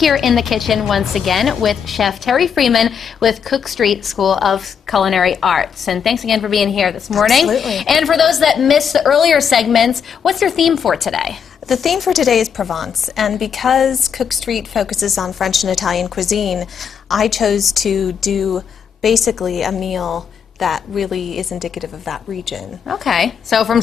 here in the kitchen once again with Chef Terry Freeman with Cook Street School of Culinary Arts. And thanks again for being here this morning. Absolutely. And for those that missed the earlier segments, what's your theme for today? The theme for today is Provence, and because Cook Street focuses on French and Italian cuisine, I chose to do basically a meal that really is indicative of that region. Okay. So from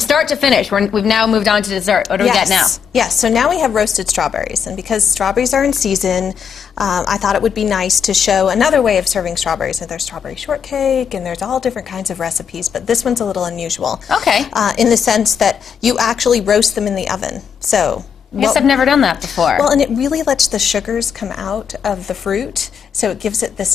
start to finish, we're, we've now moved on to dessert. What do we get now? Yes, so now we have roasted strawberries, and because strawberries are in season, um, I thought it would be nice to show another way of serving strawberries. And there's strawberry shortcake, and there's all different kinds of recipes, but this one's a little unusual. Okay. Uh, in the sense that you actually roast them in the oven. So I guess I've never done that before. well, and it really lets the sugars come out of the fruit, so it gives it this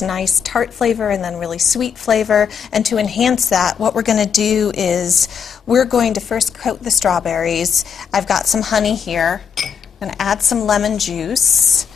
nice tart flavor and then really sweet flavor. And to enhance that, what we're going to do is we're going to first coat the strawberries. I've got some honey here. I'm going to add some lemon juice,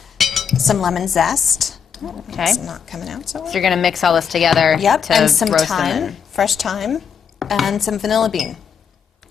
some lemon zest. Okay. It's not coming out so well. so you're going to mix all this together Yep, to and some thyme, fresh thyme, and some vanilla bean.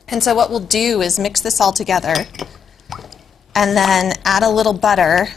And so what we'll do is mix this all together and then add a little butter.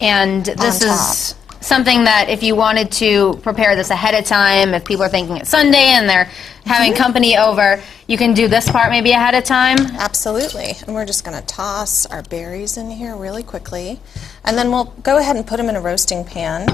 And this is something that if you wanted to prepare this ahead of time, if people are thinking it's Sunday and they're having Mm-hmm. company over, you can do this part maybe ahead of time. Absolutely. And we're just going to toss our berries in here really quickly. And then we'll go ahead and put them in a roasting pan.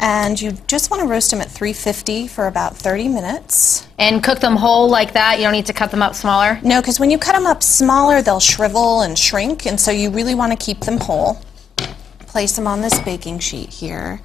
And you just want to roast them at 350 for about 30 minutes. And cook them whole like that. You don't need to cut them up smaller. No, because when you cut them up smaller, they'll shrivel and shrink, and so you really want to keep them whole. Place them on this baking sheet here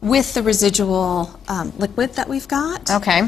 with the residual um, liquid that we've got. Okay.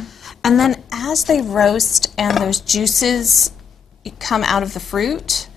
And then as they roast and those juices come out of the fruit,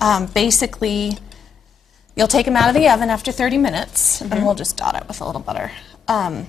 um, basically you'll take them out of the oven after 30 minutes, and we'll just dot it with a little butter. Um,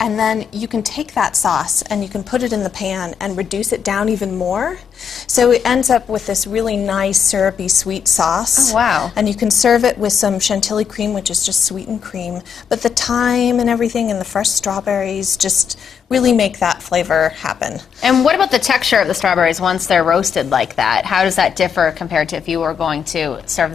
and then you can take that sauce and you can put it in the pan and reduce it down even more. So it ends up with this really nice syrupy sweet sauce. Oh, wow. And you can serve it with some chantilly cream, which is just sweetened cream. But the thyme and everything and the fresh strawberries just really make that flavor happen. And what about the texture of the strawberries once they're roasted like that? How does that differ compared to if you were going to serve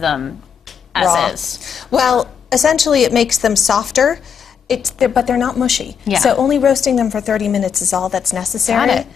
them as raw. is? Well, essentially, it makes them softer. It's they're, but they're not mushy. Yeah. So only roasting them for 30 minutes is all that's necessary. Got it.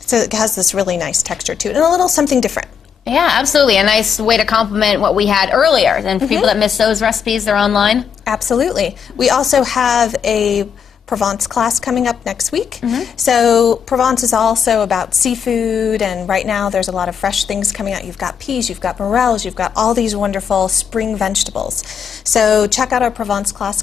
So it has this really nice texture to it, and a little something different. Yeah, absolutely. A nice way to complement what we had earlier. And for Mm-hmm. people that miss those recipes, they're online. Absolutely. We also have a Provence class coming up next week. Mm-hmm. So Provence is also about seafood, and right now there's a lot of fresh things coming out. You've got peas, you've got morels, you've got all these wonderful spring vegetables. So check out our Provence class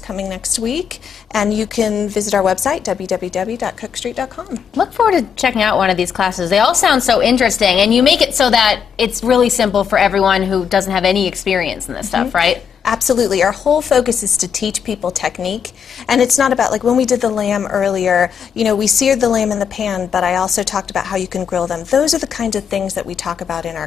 coming next week, and you can visit our website www.cookstreet.com. Look forward to checking out one of these classes. They all sound so interesting, and you make it so that it's really simple for everyone who doesn't have any experience in this Mm-hmm. stuff, right? Absolutely. Our whole focus is to teach people technique. And it's not about, like when we did the lamb earlier, you know, we seared the lamb in the pan, but I also talked about how you can grill them. Those are the kinds of things that we talk about in our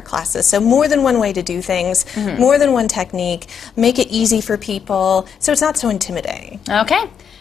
classes. So, more than one way to do things, mm-hmm. more than one technique, make it easy for people so it's not so intimidating. Okay.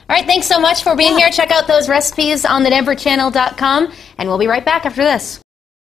All right, thanks so much for being here. Check out those recipes on the denverchannel.com, and we'll be right back after this.